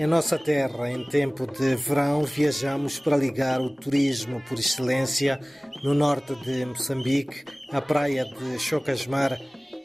Em nossa terra, em tempo de verão, viajamos para ligar o turismo por excelência no norte de Moçambique. A praia de Chocasmar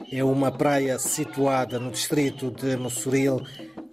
é uma praia situada no distrito de Mossoril,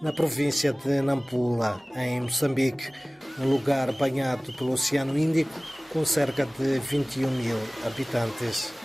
na província de Nampula, em Moçambique, um lugar banhado pelo Oceano Índico com cerca de 21 mil habitantes.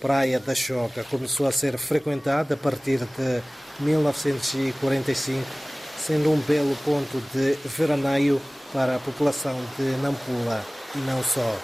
Praia da Choca começou a ser frequentada a partir de 1945, sendo um belo ponto de veraneio para a população de Nampula e não só.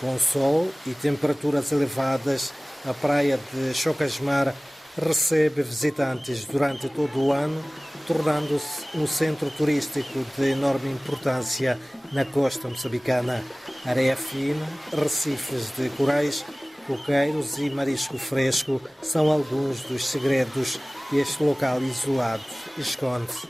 Com sol e temperaturas elevadas, a praia de Chocasmar recebe visitantes durante todo o ano, tornando-se um centro turístico de enorme importância na costa moçambicana. Areia fina, recifes de corais, coqueiros e marisco fresco são alguns dos segredos que este local isolado esconde.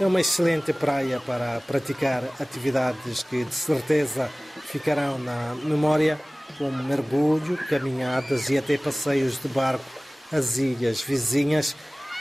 É uma excelente praia para praticar atividades que de certeza ficarão na memória, como mergulho, caminhadas e até passeios de barco às ilhas vizinhas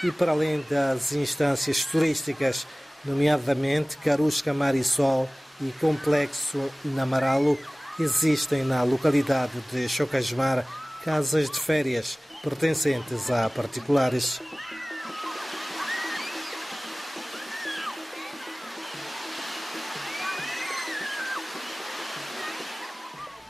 e para além das instâncias turísticas, nomeadamente Carusca Marisol e Complexo Namaralo, existem na localidade de Chocasmar casas de férias pertencentes a particulares.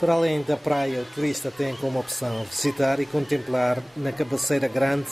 Para além da praia, o turista tem como opção visitar e contemplar na cabeceira grande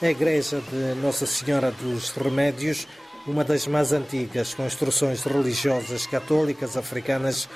a igreja de Nossa Senhora dos Remédios, uma das mais antigas construções religiosas católicas africanas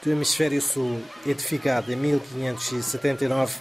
do Hemisfério Sul, edificada em 1579,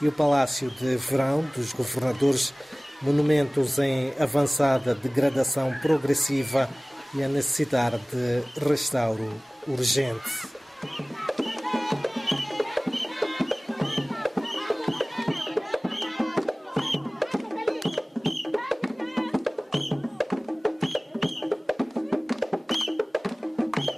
e o Palácio de Verão dos Governadores, monumentos em avançada degradação progressiva e a necessitar de restauro urgente.